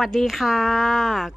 วัสดีค่ะ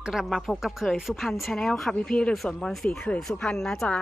กลับมาพบกับเขยสุพรรณชาแนลค่ะพี่ๆหรือสวนบอลสีเขยสุพรรณนะจ๊ะ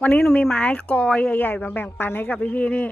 วันนี้หนูมีไม้กอใหญ่ๆมาแบ่งปันให้กับพี่ๆนี่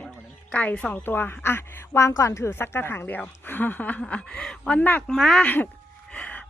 ไก่สองตัว อะ วางก่อนถือสักกระถางเดียววันหนักมาก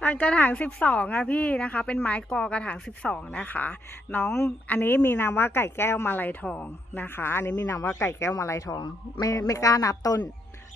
อันกระถางสิบสองอะพี่นะคะ เป็นไม้กอกระถางสิบสองนะคะ น้องอันนี้มีนามว่าไก่แก้วมาลัยทองนะคะ อันนี้มีนามว่าไก่แก้วมาลัยทอง ไม่ไม่กล้านับต้น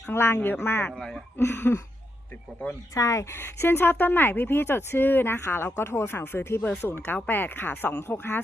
ข้างล่างเยอะมากอะไร สิบกว่าต้น ใช่ ชื่นชอบต้นไหนพี่ๆจดชื่อนะคะแล้วก็โทรสั่งซื้อที่เบอร์ 098 ค่ะ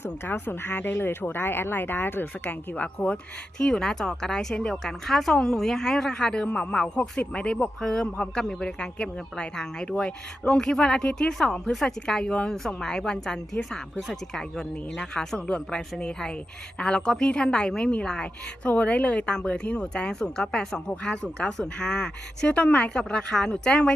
2650905ได้เลยโทรได้ แอดไลน์ได้ หรือสแกน QR code ที่อยู่หน้าจอก็ได้เช่นเดียวกัน ค่าส่งหนูยังให้ราคาเดิมเหมาเหมาๆ60 ไม่ได้บวกเพิ่ม พร้อมกับมีบริการเก็บเงินปลายทางให้ด้วย ลงคลิปวันอาทิตย์ที่ 2 พฤศจิกายน ส่งหมายวันจันทร์ที่ 3 พฤศจิกายนนี้นะคะ ส่งด่วนไปรษณีย์ไทยนะคะแล้วก็พี่ท่านใดไม่มีไลน์โทรได้เลยตามเบอร์ที่หนูแจ้ง 0982650905 ชื่อต้นไม้กับราคาหนูแจ้ง้งไว้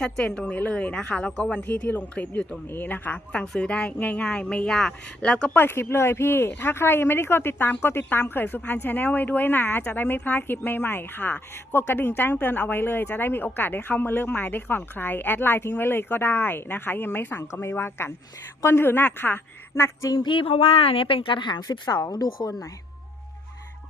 ชัดเจนตรงนี้เลยนะคะ แล้วก็วันที่ที่ลงคลิปอยู่ตรงนี้นะคะ สั่งซื้อได้ง่าย ๆ ไม่ยาก แล้วก็เปิดคลิปเลยพี่ ถ้าใครยังไม่ได้กดติดตามกดติดตามเขยสุพรรณชาแนลไว้ด้วยนะ จะได้ไม่พลาดคลิปใหม่ๆค่ะ กดกระดิ่งแจ้งเตือนเอาไว้เลย จะได้มีโอกาสได้เข้ามาเลือกไม้ได้ก่อนใคร แอดไลน์ทิ้งไว้เลยก็ได้นะคะ ยังไม่สั่งก็ไม่ว่ากัน คนถือหนักค่ะ หนักจริงพี่เพราะว่าเนี้ยเป็นกระถางสิบสองดูคนหน่อย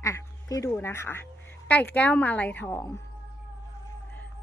อะ พี่ดูนะคะ ไก่แก้วมาลายทอง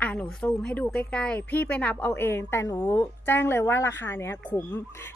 อะหนูซูมให้ดูใกล้ ๆ พี่ไปนับเอาเอง แต่หนูแจ้งเลยว่าราคาเนี้ยคุ้ม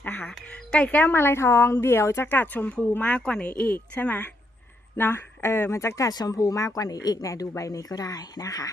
นะคะ ไก่แก้วมาลายทองเดี๋ยวจะกัดชมพูมากกว่านี้อีกใช่ไหมเนาะเออมันจะกัดชมพูมากกว่านี้อีกเนี่ยดูใบนี้ก็ได้นะคะ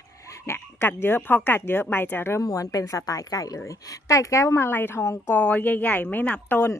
เนี่ยกัดเยอะพอกัดเยอะใบจะเริ่มม้วนเป็นสไตล์ไก่เลย ไก่แก้วมาลายทองกอใหญ่ ๆ ไม่นับต้น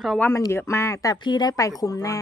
เพราะว่ามันเยอะมาก แต่พี่ได้ไปคุ้มแน่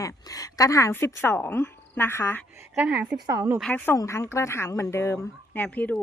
กระถางสิบสองนะคะ กระถางสิบสองหนูแพ็คส่งทั้งกระถางเหมือนเดิมเนี่ยพี่ดู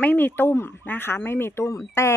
ไม่มีตุ้มนะคะ ไม่มีตุ้ม แต่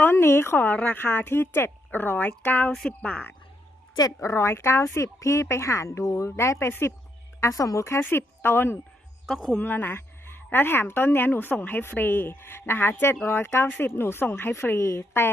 ต้นนี้ขอราคาที่เจ็ดร้อยเก้าสิบบาทเจ็ดร้อยเก้าสิบพี่ไปหารดูได้ไปสิบอะสมมุติแค่สิบต้นก็คุ้มแล้วนะ แล้วแถมต้นนี้หนูส่งให้ฟรีนะคะเจ็ดร้อยเก้าสิบหนูส่งให้ฟรี แต่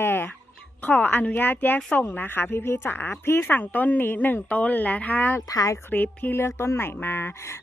ขออนุญาตแยกส่งนะคะ พี่พี่ๆจ๋าพี่สั่งต้นนี้หนึ่งต้นและถ้าท้ายคลิปพี่เลือกต้นไหนมา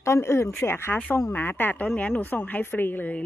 ต้นอื่นเสียค่าส่งนะ แต่ต้นนี้หนูส่งให้ฟรีเลย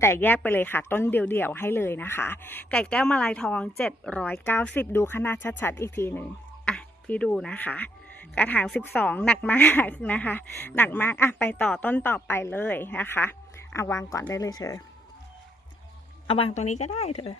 แต่แยกไปเลยค่ะ ต้นเดี่ยวๆให้เลยนะคะ ไก่แก้วมาลายทอง 790 ดูขนาดชัดๆอีกทีหนึ่งอะ พี่ดูนะคะ กระถาง 12 หนักมากนะคะ หนักมากอะไปต่อต้นต่อไปเลยนะคะเอาวางก่อนได้เลยเธอเอาวางตรงนี้ก็ได้เธอ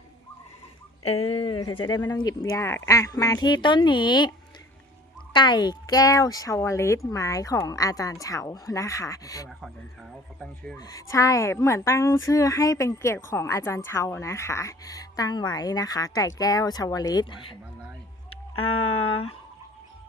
เออเธอจะได้ไม่ต้องหยิบยากอะมาที่ต้นนี้ ไก่แก้วชาวลิตไม้ของอาจารย์เฉานะคะไม่ใช่ไหมขอนยันเช้าเขาตั้งชื่อใช่เหมือนตั้งชื่อให้เป็นเกียรติของอาจารย์เชานะคะ ตั้งไว้นะคะ ไก่แก้วชาวลิตหมายของบ้านไร่เอ่อ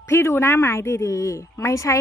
พี่ดูหน้าไม้ดีๆ ไม่ใช่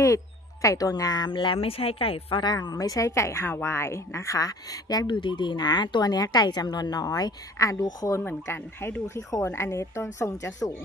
ไก่ตัวงามและไม่ใช่ไก่ฝรั่ง ไม่ใช่ไก่ฮาวายนะคะแยกดูดีๆนะ ตัวเนี้ยไก่จำนวนน้อยอ่านดูโคนเหมือนกัน ให้ดูที่โคนอันนี้ต้นทรงจะสูง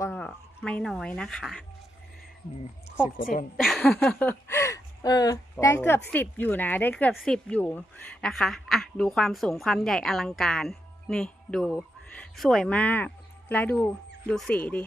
ก็ไม่น้อยนะคะอืมหกสิบกว่าเจ็ดต้นเออต่อได้เลยเกือบสิบอยู่นะ ได้เกือบสิบอยู่นะคะอะดูความสูงความใหญ่อลังการ นี่ดูสวยมาก แล้วดูดูสีดิ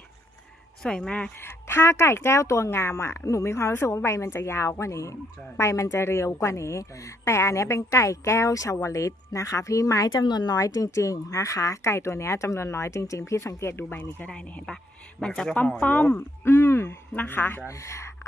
สวยมาก ถ้าไก่แก้วตัวงามอะ หนูมีความรู้สึกว่าใบมันจะยาวกว่านี้ใช่ใบมันจะเรียวกว่านี้ใช่แต่อันเนี้ยเป็นไก่แก้วชาวลิตนะคะ พี่ไม้จำนวนน้อยจริง ๆนะคะ ไก่ตัวเนี้ยจำนวนน้อยจริง ๆ พี่สังเกตดูใบนี้ก็ได้เนี่ยเห็นปะมันจะป้อมๆอืมนะคะเหมือนกัน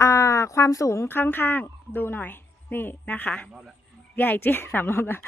อ่าความสูงข้างๆดูหน่อย นี่นะคะสามรอบแล้วใหญ่จริงสามรอบแล้ว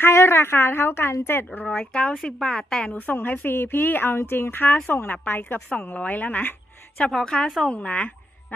ให้ราคาเท่ากันเจ็ดร้อยเก้าสิบาท แต่หนูส่งให้ฟรี พี่เอาจริงๆค่าส่งนะไปเกือบสองร้อยแล้วนะ เฉพาะค่าส่งนะ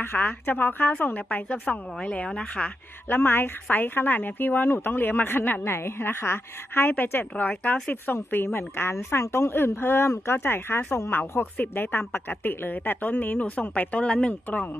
นะคะ เฉพาะค่าส่งเนี่ยไปเกือบสองร้อยแล้วนะคะ แล้วไม้ไซส์ขนาดเนี้ยพี่ว่าหนูต้องเลี้ยงมาขนาดไหนนะคะ ให้ไปเจ็ดร้อยเก้าสิบส่งฟรีเหมือนกัน สั่งต้นอื่นเพิ่มก็จ่ายค่าส่งเหมาหกสิบได้ตามปกติเลย แต่ต้นนี้หนูส่งไปต้นละหนึ่งกล่อง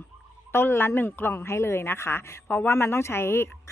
ต้นละหนึ่งกล่องให้เลยนะคะ เพราะว่ามันต้องใช้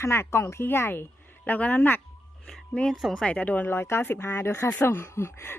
ขนาดกล่องที่ใหญ่ แล้วก็น้ำหนักนี่สงสัยจะโดนร้อยเก้าสิบห้าด้วยค่ะส่ง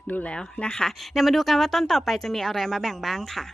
ดูแล้วนะคะ เดี๋ยวมาดูกันว่าต้นต่อไปจะมีอะไรมาแบ่งบ้างค่ะ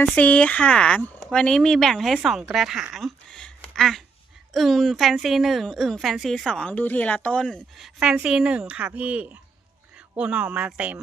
นซีค่ะ วันนี้มีแบ่งให้สองกระถางอะอึ่งแฟนซีหนึ่งอึ่งแฟนซีสองดูทีละต้น แฟนซีหนึ่งค่ะพี่โอหน่อมาเต็ม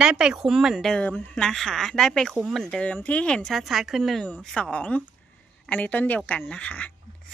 ได้ไปคุ้มเหมือนเดิมนะคะ ได้ไปคุ้มเหมือนเดิมที่เห็นชัดๆคือหนึ่งสองอันนี้ต้นเดียวกันนะคะ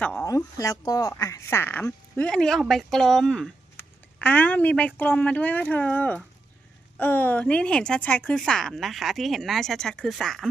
สองแล้วก็อะสามวิอันนี้ออกใบกลมอ้ามีใบกลมมาด้วยว่าเธอ นี่เห็นชัดๆคือสามนะคะ ที่เห็นหน้าชัดๆคือสาม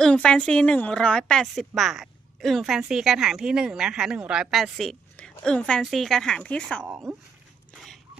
อึ่งแฟนซีหนึ่งร้อยแปดสิบบาท อึ่งแฟนซีกระถางที่หนึ่งนะคะหนึ่งร้อยแปดสิบอึ่งแฟนซีกระถางที่สอง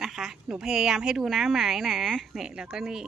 นะคะ หนูพยายามให้ดูหน้าไม้นะเนี่ยแล้วก็นี่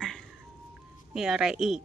อะมีอะไรอีก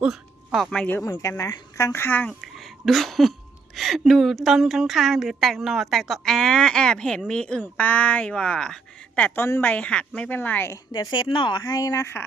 อุ้ออกมาเยอะเหมือนกันนะ ข้างๆ ดู ดูต้นข้างๆ หรือแตกหน่อแตกก็แอบแอบเห็นมีอึ่งป้ายว่ะ แต่ต้นใบหักไม่เป็นไร เดี๋ยวเซฟหน่อให้นะคะ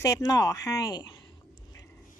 เซฟหน่อให้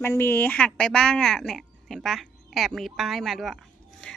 มันมีหักไปบ้างอะ่ะ เนี่ย เห็นปะแอบมีป้ายมาด้วย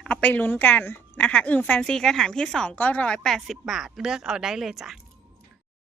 เอาไปลุ้นกันนะคะ อึ่งแฟนซีกระถางที่สองก็ร้อยแปดสิบบาทเลือกเอาได้เลยจ้ะ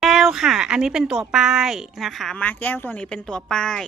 แก้วค่ะ อันนี้เป็นตัวป้ายนะคะ มาแก้วตัวนี้เป็นตัวป้าย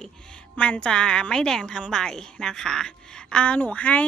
มันจะไม่แดงทั้งใบนะคะอาหนูให้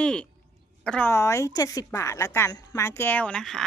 ร้อยเจ็ดสิบบาทละกัน มาแก้วนะคะ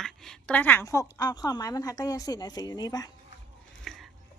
กระถางหกเอาขอไม้บรรทัดก็ยสิทธิ์หน่อยสิอยู่นี่ปะ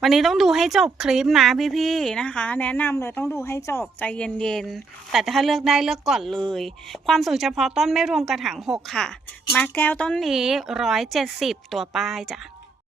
วันนี้ต้องดูให้จบคลิปนะพี่ๆนะคะ แนะนำเลยต้องดูให้จบใจเย็นๆ แต่ถ้าเลือกได้เลือกก่อนเลย ความสูงเฉพาะต้นไม่รวมกระถางหกค่ะ มาแก้วต้นนี้ร้อยเจ็ดสิบตัวป้ายจ้ะ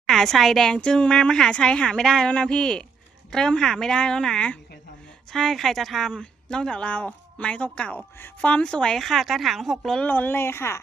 หาชัยแดงจึงมากมหาชัยหาไม่ได้แล้วนะพี่ เริ่มหาไม่ได้แล้วนะ ใช่ใครจะทำนอกจากเราไม้เก่าๆฟอร์มสวยค่ะ กระถางหกล้นๆเลยค่ะ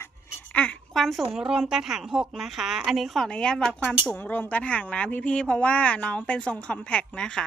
อะความสูงรวมกระถางหกนะคะ อันนี้ขออนุญาตวัดความสูงรวมกระถางนะพี่ๆเพราะว่าน้องเป็นทรงคอมแพคนะคะ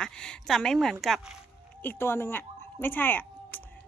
จะไม่เหมือนกับอีกตัวหนึ่งอะไม่ใช่อะ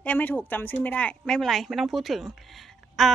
เรียกไม่ถูกจำชื่อไม่ได้ ไม่เป็นไรไม่ต้องพูดถึงเอ่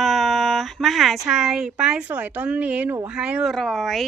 อมหาชัย ป้ายสวยต้นนี้หนูให้ร้อย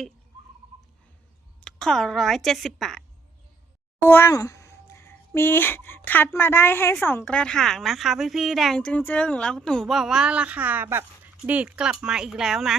ขอร้อยเจ็ดสิบบาทพวง มีคัดมาได้ให้สองกระถางนะคะ พี่พี่แดงจึ้งๆ แล้วหนูบอกว่าราคาแบบดีดกลับมาอีกแล้วนะ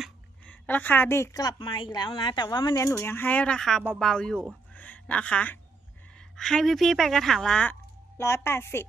ราคาดีดกลับมาอีกแล้วนะ แต่ว่าวันนี้หนูยังให้ราคาเบาๆอยู่นะคะ ให้พี่ๆไปกระถางละร้อยแปดสิบ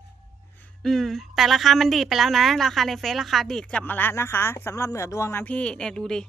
อืม แต่ราคามันดีดไปแล้วนะ ราคาในเฟซราคาดีดกลับมาแล้วนะคะสำหรับเหนือดวงนะพี่เนี่ยดูดิ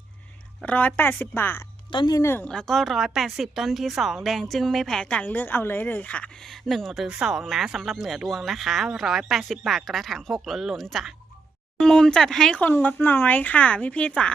ร้อยแปดสิบบาท ต้นที่หนึ่งแล้วก็ร้อยแปดสิบต้นที่สองแดงจึงไม่แพ้กันเลือกเอาเลยเลยค่ะหนึ่งหรือสองนะสำหรับเหนือดวงนะคะร้อยแปดสิบาทกระถางหกล้นๆจ้ะมุมจัดให้คนงบน้อยค่ะ พี่พี่ๆจ๋า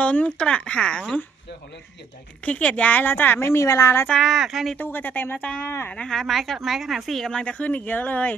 ล้นกระถางเรื่องของเรื่องที่เกียจใจขึ้นขี้เกียจย้ายแล้วจ้ะไม่มีเวลาแล้วจ้าแค่นี้ตู้ก็จะเต็มแล้วจ้านะคะ ไม้กระไม้กระถางสี่กำลังจะขึ้นอีกเยอะเลย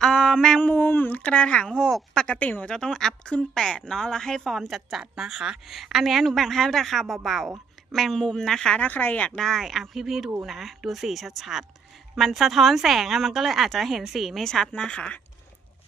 เอ่อแมงมุมกระถางหกปกติหนูจะต้องอัพขึ้นแปดเนาะแล้วให้ฟอร์มจัดๆนะคะ อันเนี้ยหนูแบ่งให้ราคาเบาๆ แมงมุมนะคะ ถ้าใครอยากได้อะพี่ๆดูนะ ดูสีชัดๆ มันสะท้อนแสงอะมันก็เลยอาจจะเห็นสีไม่ชัดนะคะ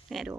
เนี่ยดู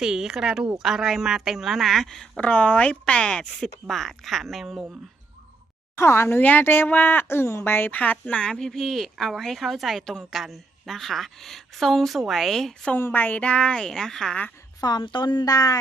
สีกระดูกอะไรมาเต็มแล้วนะร้อยแปดสิบบาทค่ะแมงมุม ขออนุญาตเรียกว่าอึ่งใบพัดนะพี่ๆ เอาให้เข้าใจตรงกันนะคะ ทรงสวยทรงใบได้นะคะ ฟอร์มต้นได้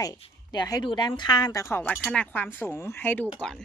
เดี๋ยวให้ดูด้านข้างแต่ขอวัดขนาดความสูงให้ดูก่อน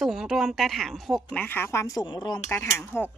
สูงรวมกระถางหกนะคะ ความสูงรวมกระถางหก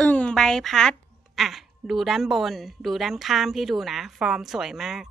อึ่งใบพัด อะ ดูด้านบน ดูด้านข้างพี่ดูนะ ฟอร์มสวยมาก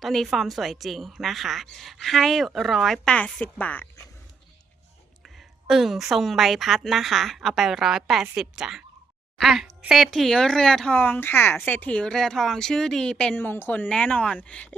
ต้นนี้ฟอร์มสวยจริงนะคะ ให้ร้อยแปดสิบบาท อึ่งทรงใบพัดนะคะ เอาไปร้อยแปดสิบจ้ะ อะเศรษฐีเรือทองค่ะ เศรษฐีเรือทองชื่อดีเป็นมงคลแน่นอน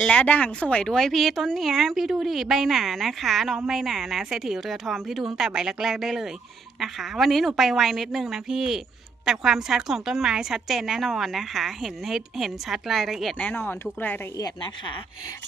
และด่างสวยด้วยพี่ต้นเนี้ย พี่ดูดิใบหนานะคะ น้องใบหนานะเศรษฐีเรือทองพี่ดูตั้งแต่ใบแรกๆได้เลยนะคะ วันนี้หนูไปไวนิดนึงนะพี่ แต่ความชัดของต้นไม้ชัดเจนแน่นอนนะคะ เห็นให้เห็นชัดรายละเอียดแน่นอนทุกรายละเอียดนะคะ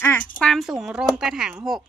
อะความสูงรวมกระถางหก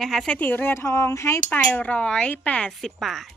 นะคะเศรษฐีเรือทองให้ไปร้อยแปดสิบบาท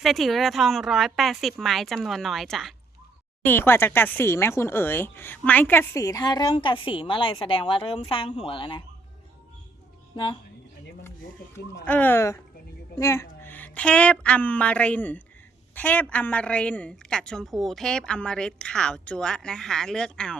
เศรษฐีเรือทองร้อยแปดสิบไม้จำนวนน้อยจ้ะนี่กว่าจะกัดสีแม่คุณเอ๋ย ไม้กัดสีถ้าเริ่มกัดสีเมื่อไหรแสดงว่าเริ่มสร้างหัวแล้วนะเนาะอันนี้มันยุบขึ้นมาเออตัวนี้ยุบเนี่ยขึ้มาเทพอมรินทร์เทพอมรินทร์กัดชมพู เทพอมฤตขาวจั๊วนะคะ เลือกเอา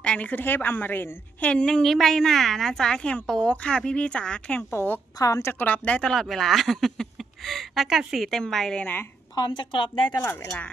แต่อันนี้คือเทพอมรินทร์เห็นอย่างนี้ใบหนานะจ๊ะแข่งโป๊กค่ะ พี่ๆจ๋าแข่งโป๊กพร้อมจะกรอบได้ตลอดเวลา แล้วกัดสีเต็มใบเลยนะ พร้อมจะกรอบได้ตลอดเวลา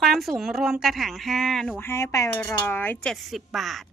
ความสูงรวมกระถางห้าหนูให้ไปร้อยเจ็ดสิบบาท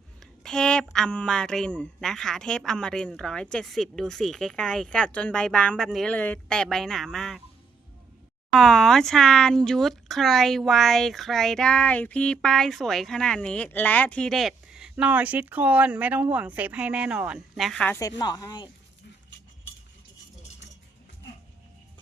เทพอมารินนะคะ เทพอมารินร้อยเจ็ดสิบดูสีใกล้ๆกัดจนใบบางแบบนี้เลย แต่ใบหนามากอ๋อชาญยุทธใครไวใครได้ พี่ป้ายสวยขนาดนี้ และทีเด็ด หน่อชิดคนไม่ต้องห่วงเซฟให้แน่นอนนะคะ เซฟหน่อให้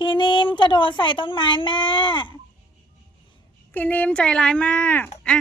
พี่นิ่มกระโดดใส่ต้นไม้แม่ พี่นิ่มใจร้ายมาก อะ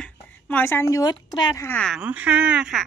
หมอชันยุทธกระถางห้าค่ะ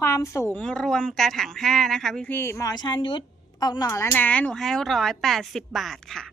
ความสูงรวมกระถางห้านะคะ พี่พี่หมอชันยุทธออกหน่อแล้วนะ หนูให้ร้อยแปดสิบบาทค่ะ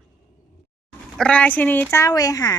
ราชินีเจ้าเวหา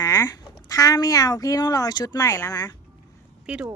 ถ้าไม่เอาพี่ต้องรอชุดใหม่แล้วนะ พี่ดู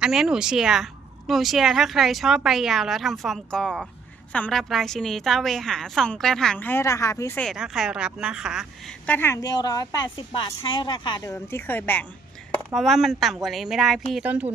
อันนี้หนูเชียร์ หนูเชียร์ถ้าใครชอบใบยาวแล้วทำฟอร์มกอ สำหรับราชินีเจ้าเวหาสองกระถางให้ราคาพิเศษถ้าใครรับนะคะ กระถางเดียวร้อยแปดสิบาทให้ราคาเดิมที่เคยแบ่ง เพราะว่ามันต่ำกว่านี้ไม่ได้พี่ต้นทุน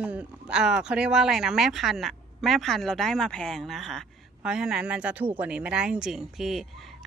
เออเขาเรียกว่าอะไรนะแม่พันธุ์อะแม่พันธุ์เราได้มาแพงนะคะ เพราะฉะนั้นมันจะถูกกว่านี้ไม่ได้จริง ๆ พี่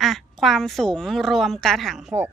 อะความสูงรวมกระถางหก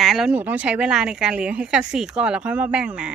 นะแล้วหนูต้องใช้เวลาในการเลี้ยงให้กระสีก่อนแล้วค่อยมาแบ่งนะ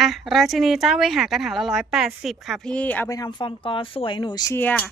อะราชินีเจ้าเวหากระถางละร้อยแปดสิบค่ะพี่เอาไปทำฟอร์มกอสวยหนูเชียร์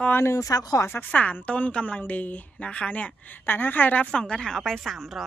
กอหนึ่งสักขอสักสามต้นกำลังดีนะคะเนี่ยแต่ถ้าใครรับสองกระถางเอาไป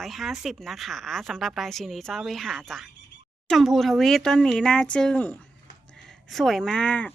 350 นะคะสำหรับรายชินีเจ้าเวหาจ้ะชมพูทวีตต้นนี้น่าจึ้ง สวยมาก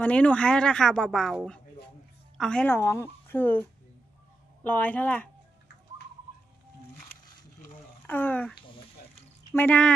วันนี้หนูให้ราคาเบาๆ เอาให้ร้องคือร้อยเท่าไหร่เออ ไม่ได้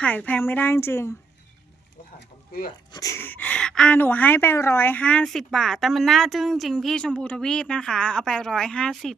ขายแพงไม่ได้จริง อ่าหนูให้ไปร้อยห้าสิบบาท แต่มันน่าจึ้งจริงพี่ชมพูทวีปนะคะ เอาไปร้อยห้าสิบ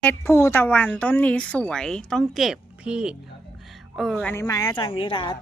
เพชรภูตะวันต้นนี้สวยต้องเก็บพี่ เออ อันนี้ไม้อาจารย์วิรัต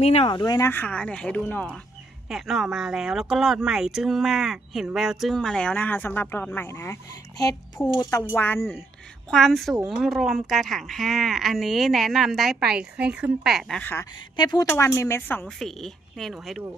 มีหน่อด้วยนะคะ เดี๋ยวให้ดูหน่อเนี่ยหน่อมาแล้วแล้วก็หลอดใหม่จึ้งมาก เห็นแววจึ้งมาแล้วนะคะสำหรับหลอดใหม่นะ เพชรภูตะวัน ความสูงรวมกระถางห้าอันนี้แนะนำได้ไปให้ขึ้นแปดนะคะ เพชรภูตะวันมีเม็ดสองสีนี่หนูให้ดู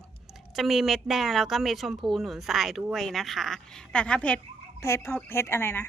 จะมีเม็ดแดงแล้วก็เม็ดชมพูหนุนทรายด้วยนะคะ แต่ถ้าเพชรเพชรเพชรอะไรนะ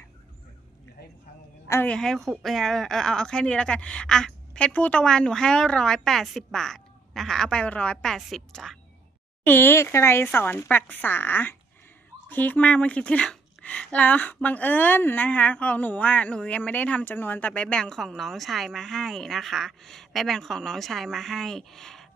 เอออย่าให้คุเออเออเออเอาเอาแค่นี้แล้วกันอะเพชรภูตะวันหนูให้ร้อยแปดสิบบาทนะคะ เอาไปร้อยแปดสิบจ้ะนี้ใครสอนปรักษาพีคมากเมื่อกี้ที่เราแล้วบังเอิญนะคะ ของหนูอะหนูยังไม่ได้ทำจำนวนแต่ไปแบ่งของน้องชายมาให้นะคะ ไปแบ่งของน้องชายมาให้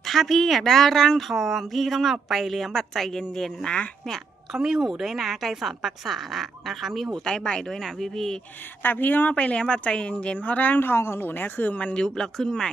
ถ้าพี่อยากได้ร่างทอง พี่ต้องเอาไปเลี้ยงบัตรใจเย็นๆนะ เนี่ยเขามีหูด้วยนะ ไกรสอนปรักษาละนะคะ มีหูใต้ใบด้วยนะพี่ๆแต่พี่ต้องเอาไปเลี้ยงบัตรใจเย็นๆเพราะร่างทองของหนูเนี่ยคือมันยุบแล้วขึ้นใหม่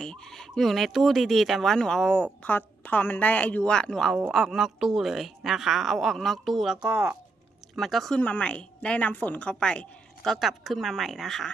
อยู่ในตู้ดีๆ แต่ว่าหนูเอาพอพอมันได้อายุอะหนูเอาออกนอกตู้เลยนะคะ เอาออกนอกตู้แล้วก็มันก็ขึ้นมาใหม่ ได้น้ำฝนเข้าไป ก็กลับขึ้นมาใหม่นะคะ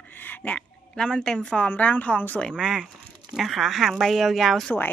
เนี่ยแล้วมันเต็มฟอร์มร่างทองสวยมากนะคะ หางใบยาวๆสวย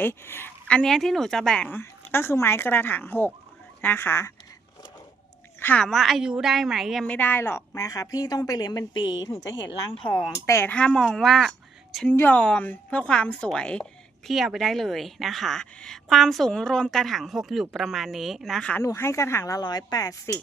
อันนี้ที่หนูจะแบ่งก็คือไม้กระถางหกนะคะ ถามว่าอายุได้ไหมยังไม่ได้หรอกนะคะ พี่ต้องไปเลี้ยงเป็นปีถึงจะเห็นร่างทอง แต่ถ้ามองว่าฉันยอมเพื่อความสวยพี่เอาไปได้เลยนะคะ ความสูงรวมกระถางหกอยู่ประมาณนี้นะคะ หนูให้กระถางละร้อยแปดสิบ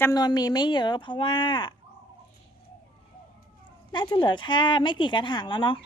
จำนวนมีไม่เยอะเพราะว่า น่าจะเหลือแค่ไม่กี่กระถางแล้วเนาะ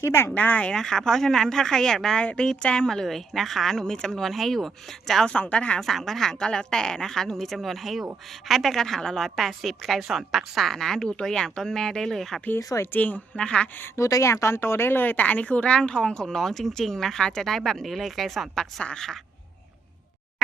ที่แบ่งได้นะคะ เพราะฉะนั้นถ้าใครอยากได้รีบแจ้งมาเลยนะคะ หนูมีจำนวนให้อยู่ จะเอาสองกระถางสามกระถางก็แล้วแต่นะคะ หนูมีจำนวนให้อยู่ ให้ไปกระถางละร้อยแปดสิบไกรสอนปักษานะ ดูตัวอย่างต้นแม่ได้เลยค่ะ พี่สวยจริงนะคะ ดูตัวอย่างตอนโตได้เลย แต่อันนี้คือร่างทองของน้องจริง ๆนะคะ จะได้แบบนี้เลยไกรสอนปักษาค่ะ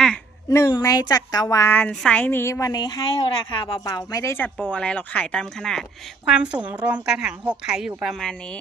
อะหนึ่งในจักรวาลไซส์นี้วันนี้ให้ราคาเบาๆ ไม่ได้จัดโปรอะไรหรอกขายตามขนาด ความสูงรวมกระถางหกขายอยู่ประมาณนี้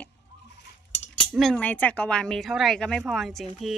หนึ่งในจักรวาลมีเท่าไรก็ไม่พอจริงๆพี่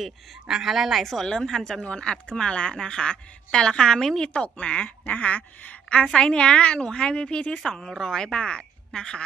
นะคะหลายๆส่วนเริ่มทำจำนวนอัดขึ้นมาแล้วนะคะ แต่ราคาไม่มีตกนะนะคะอาไซส์เนี้ยหนูให้พี่ๆที่ 200 บาทนะคะ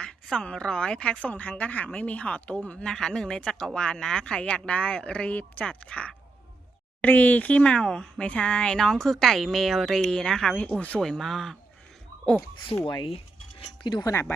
200 แพ็คส่งทั้งกระถางไม่มีห่อตุ้มนะคะหนึ่งในจักรวาลนะใครอยากได้รีบจัดค่ะ รีขี้เมาไม่ใช่ น้องคือไก่เมรีนะคะพี่โอ้สวยมาก โอ้สวย พี่ดูขนาดใบ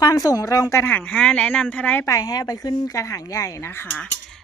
ความสูงรวมกระถางห้าแนะนำถ้าได้ไปให้เอาไปขึ้นกระถางใหญ่นะคะ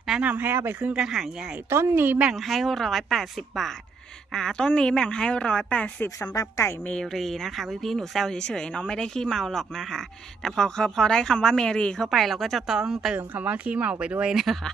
แนะนำให้เอาไปขึ้นกระถางใหญ่ ต้นนี้แบ่งให้ร้อยแปดสิบบาทอ่าต้นนี้แบ่งให้ร้อยแปดสิบสำหรับไก่เมรีนะคะพี่พี่ๆหนูแซวเฉยๆน้องไม่ได้ขี้เมาหรอกนะคะ แต่พอพอได้คำว่าเมรีเข้าไปเราก็จะต้องเติมคำว่าขี้เมาไปด้วยนะคะ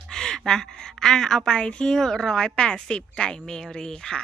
นะอะเอาไปที่ร้อยแปดสิบไก่เมรีค่ะ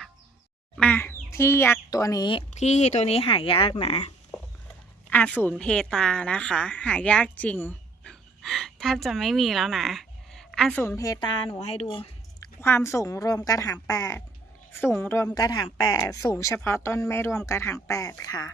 มาที่ยักษ์ตัวนี้พี่ตัวนี้หายากนะ อาสูรเพตานะคะ หายากจริงแทบจะไม่มีแล้วนะอาสูรเพตาหนูให้ดู ความสูงรวมกระถางแปดสูงรวมกระถางแปดสูงเฉพาะต้นไม่รวมกระถางแปดค่ะ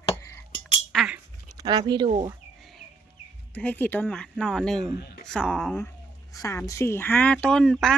อะแล้วพี่ดูให้กี่ต้นวะหน่อหนึ่งสองสามสี่ห้าต้นปะ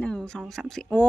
หนึ่งสองสามสี่โอ้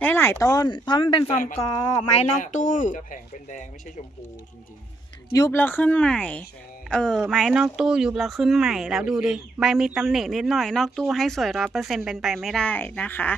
ได้หลายต้น เพราะมันเป็นฟอร์มกอไม้นอกตู้จะแผงเป็นแดงไม่ใช่ชมพูจริงๆ ยุบแล้วขึ้นใหม่ ใช่เออ ไม้นอกตู้ยุบแล้วขึ้นใหม่แล้วดูดิ ใบมีตำหนินิดหน่อยนอกตู้ให้สวยร้อยเปอร์เซ็นเป็นไปไม่ได้นะคะ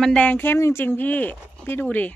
มันแดงเข้มจริง ๆ พี่ พี่ดูดิ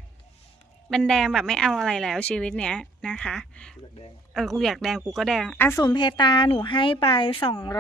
เป็นแดงแบบไม่เอาอะไรแล้วชีวิตเนี้ยนะคะเลือกแดงเออกูอยากแดงกูก็แดงอสูรเพตาหนูให้ไป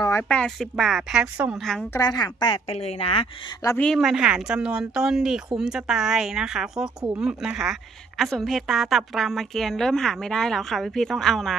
280 บาท แพ็คส่งทั้งกระถาง8ไปเลยนะ แล้วพี่มันหารจำนวนต้นดีคุ้มจะตายนะคะโคตรคุ้มนะคะอสูรเพตาตับรามเกียรติ์เริ่มหาไม่ได้แล้วค่ะ พี่พี่ต้องเอานะ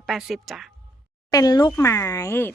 280จ้ะเป็นลูกไม้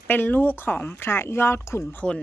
เป็นลูกของพระยอดขุนพล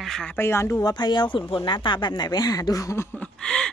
นะคะ ไปย้อนดูว่าพระยอดขุนพลหน้าตาแบบไหนไปหาดู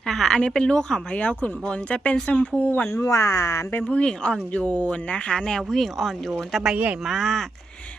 นะคะ อันนี้เป็นลูกของพระยอดขุนพลจะเป็นชมพูหวานหวานเป็นผู้หญิงอ่อนโยนนะคะ แนวผู้หญิงอ่อนโยนแต่ใบใหญ่มาก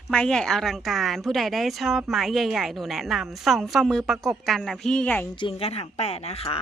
ไม้ใหญ่อลังการ ผู้ใดได้ชอบไม้ใหญ่ ๆ หนูแนะนำสองฝ่ามือประกบกันนะพี่ใหญ่จริงๆกระถางแปดนะคะ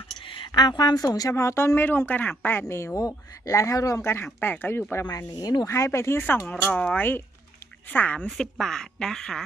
อ่าความสูงเฉพาะต้นไม่รวมกระถางแปดนิ้ว และถ้ารวมกระถางแปดก็อยู่ประมาณนี้หนูให้ไปที่สองร้อย สามสิบบาทนะคะ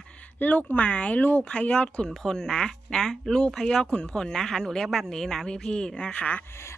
ลูกไม้ลูกพระยอดขุนพลนะนะ ลูกพระยอดขุนพลนะคะ หนูเรียกแบบนี้นะพี่ๆนะคะ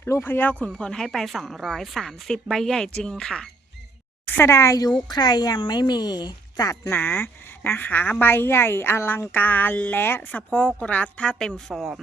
ลูกพระยอดขุนพลให้ไปสองร้อยสามสิบใบใหญ่จริงค่ะ สดายุใครยังไม่มีจัดนะนะคะ ใบใหญ่อลังการและสะโพกรัดถ้าเต็มฟอร์ม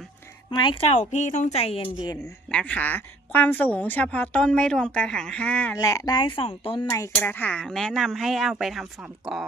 ไม้เก่าพี่ต้องใจเย็นๆนะคะ ความสูงเฉพาะต้นไม่รวมกระถาง 5 และได้ 2 ต้นในกระถาง แนะนำให้เอาไปทำฟอร์มกอ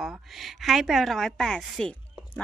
ให้ไปร้อยแปดสิบ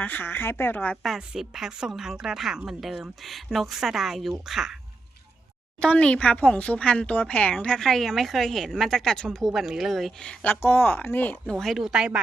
นะคะ ให้ไปร้อยแปดสิบแพ็คส่งทั้งกระถางเหมือนเดิม นกสดายุค่ะต้นนี้พระผงสุพรรณตัวแผงถ้าใครยังไม่เคยเห็น มันจะกัดชมพูแบบนี้เลย แล้วก็นี่หนูให้ดูใต้ใบ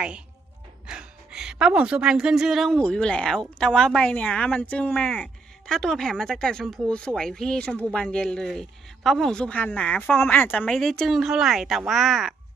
พระผงสุพรรณขึ้นชื่อเรื่องหูอยู่แล้ว แต่ว่าใบเนี้ยมันจึ้งมาก ถ้าตัวแผงมันจะเกัดชมพูสวยพี่ชมพูบานเย็นเลย เพราะผงสุพรรณนะฟอร์มอาจจะไม่ได้จึ้งเท่าไหร่ แต่ว่า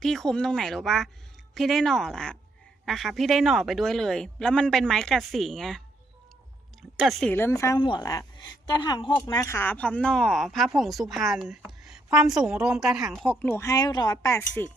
พี่คุ้มตรงไหนหรู้ปะพี่ได้หน่อละนะคะ พี่ได้หน่อไปด้วยเลย แล้วมันเป็นไม้กัดสีไงกัดสีเริ่มสร้างหัวแล้วกระถางหกนะคะ พร้อมหน่อพระผงสุพรรณความสูงรวมกระถางหกหนูให้ร้อยแปดสิบ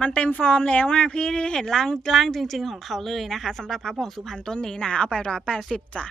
มันเต็มฟอร์มแล้วอะพี่ที่เห็นร่างร่างจริง ๆ ของเขาเลยนะคะสำหรับพระผงสุพรรณต้นนี้นะ เอาไปร้อยแปดสิบจ้ะ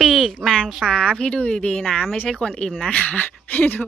ปีกนางฟ้าพี่ดูดีๆนะ ไม่ใช่กวนอิมนะคะ พี่ดู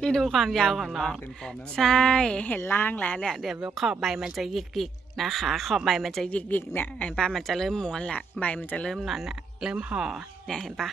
พี่ดูความยาวของน้องเต็มฟอร์มแล้วนะใช่เห็นล่างแล้วเนี่ยเดี๋ยวขอบใบมันจะหยิกๆนะคะ ขอบใบมันจะหยิกๆเนี่ยเห็นปะมันจะเริ่มม้วนละใบมันจะเริ่มนั้นอะเริ่มห่อเนี่ยเห็นปะ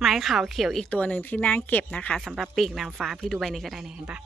ไม้ขาวเขียวอีกตัวหนึ่งที่น่าเก็บนะคะสำหรับปีกนางฟ้าพี่ดูใบนี้ก็ได้เนี่ยเห็นปะ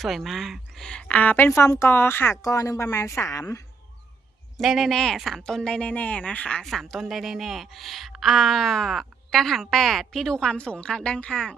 สวยมากอ่าเป็นฟอร์มกอค่ะกอหนึ่งประมาณสาม ได้แน่ๆสามต้นได้แน่ๆนะคะสามต้นได้แน่ๆกระถางแปดพี่ดูความสูงข้างด้านข้าง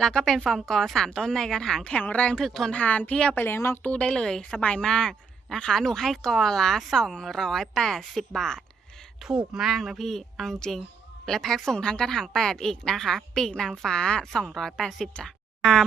แล้วก็เป็นฟอร์มกอสามต้นในกระถางแข็งแรงถึกทนทานพี่เอาไปเลี้ยงนอกตู้ได้เลยสบายมากนะคะ หนูให้กอละสองร้อยแปดสิบบาท ถูกมากนะพี่ เอาจริงๆและแพ็คส่งทั้งกระถางแปดอีกนะคะ ปีกนางฟ้าสองร้อยแปดสิบจ้ะ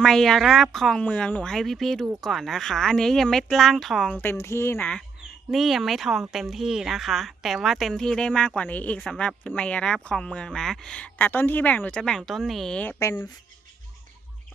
ไมยราบคลองเมืองหนูให้พี่ๆดูก่อนนะคะ อันนี้ยังไม่ล่างทองเต็มที่นะ นี่ยังไม่ทองเต็มที่นะคะ แต่ว่าเต็มที่ได้มากกว่านี้อีกสำหรับไมยราบคลองเมืองนะ แต่ต้นที่แบ่งหนูจะแบ่งต้นนี้เป็น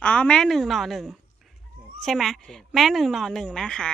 อ๋อแม่หนึ่งหน่อหนึ่งใช่ไหมใช่แม่หนึ่งหน่อหนึ่งนะคะ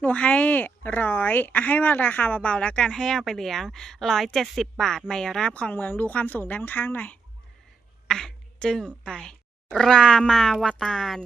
หนูให้ร้อยอะให้ว่าราคาเบาๆแล้วกันให้เอาไปเลี้ยงร้อยเจ็ดสิบบาทไมยราบของเมืองดูความสูงด้านข้างหน่อยอะจึ้งไป รามาวตาร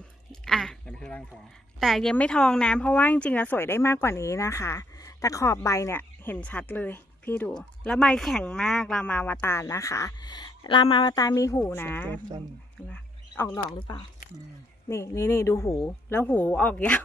อะยังไม่ใช่ร่างทองแต่ยังไม่ทองนะเพราะว่าจริงๆแล้วสวยได้มากกว่านี้นะคะ แต่ขอบใบเนี่ยเห็นชัดเลย พี่ดู แล้วใบแข็งมากรามาวตารนะคะ รามาวตารมีหูนะตัวสั้นออกดอกหรือเปล่าอืมนี่นี่นี่ดูหู แล้วหูออกยาว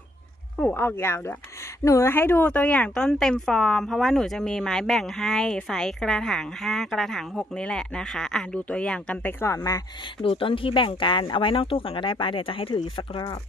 หูออกยาวด้วย หนูให้ดูตัวอย่างต้นเต็มฟอร์ม เพราะว่าหนูจะมีไม้แบ่งให้ไซส์กระถางห้ากระถางหกนี่แหละนะคะ อะดูตัวอย่างกันไปก่อนมา ดูต้นที่แบ่งกัน เอาไว้นอกตู้ก่อนก็ได้ปะเดี๋ยวจะให้ถืออีกสักรอบ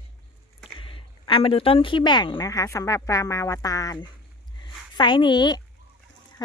อะมาดูต้นที่แบ่งนะคะสำหรับรามาวตาร ไซส์นี้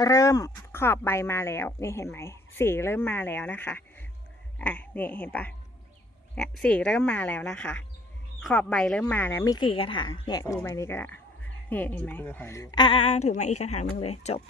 เริ่มขอบใบมาแล้ว นี่เห็นไหม สีเริ่มมาแล้วนะคะ อะ นี่เห็นปะเนี่ยสีเริ่มมาแล้วนะคะ ขอบใบเริ่มมานะมีกี่กระถาง เนี่ยดูใบนี้ก็ได้นี่เห็นไหมเพื่อถ่ายดูอ่าอ่าถือมาอีกกระถางหนึ่งเลย จบ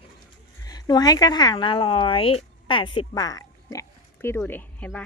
หนูให้กระถางละร้อยแปดสิบบาท เนี่ย พี่ดูดิเห็นปะ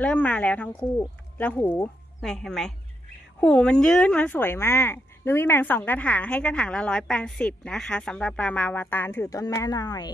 เริ่มมาแล้วทั้งคู่ แล้วหูเนี่ยเห็นไหม หูมันยื่นมาสวยมาก นุ้ยแบ่งสองกระถางให้กระถางละร้อยแปดสิบนะคะสำหรับปลามาวาตารถือต้นแม่หน่อย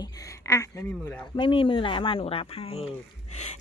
อะไม่มีมือแล้ว ไม่มีมือแล้วมาหนูรับให้ เออ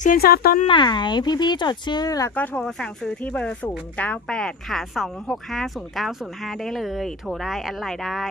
ชื่นชอบต้นไหน พี่ๆจดชื่อแล้วก็โทรสั่งซื้อที่เบอร์ 098 ค่ะ 2650905 ได้เลย โทรได้แอดไลน์ได้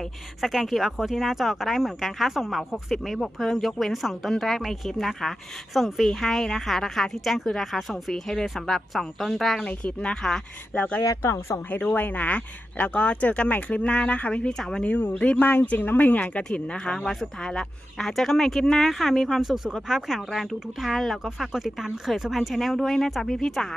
สแกนคิวอาร์โค้ดที่หน้าจอก็ได้เหมือนกันค่าส่งเหมา 60 ไม่บวกเพิ่ม ยกเว้น 2 ต้นแรกในคลิปนะคะ ส่งฟรีให้นะคะ ราคาที่แจ้งคือราคาส่งฟรีให้เลยสำหรับ 2 ต้นแรกในคลิปนะคะ แล้วก็แยกกล่องส่งให้ด้วยนะ แล้วก็เจอกันใหม่คลิปหน้านะคะพี่ๆจ๋าวันนี้หนูรีบมากจริงๆต้องไปงานกระถินนะคะวันสุดท้ายแล้วนะคะเจอกันใหม่คลิปหน้าค่ะมีความสุขสุขภาพแข็งแรงทุกทุกๆท่านแล้วก็ฝากกดติดตามเขยสุพรรณชาแนลด้วยนะจ๊ะพี่พี่ๆจ๋า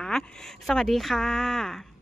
สวัสดีค่ะ